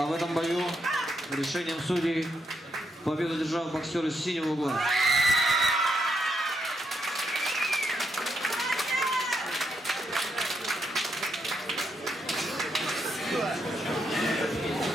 А в этом бою решением судей победу держал боксер из синего угла.